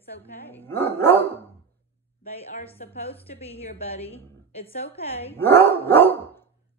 It's okay. They are supposed to be here, buddy. It's okay.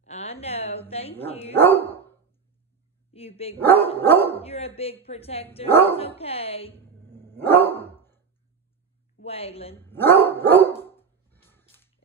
I know. Thank you. You big. You're a big protector. It's okay. Waylon.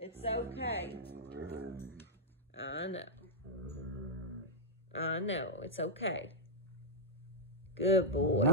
It's okay. I know. I know. It's okay. Good boy.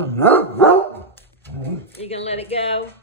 You gonna let it go?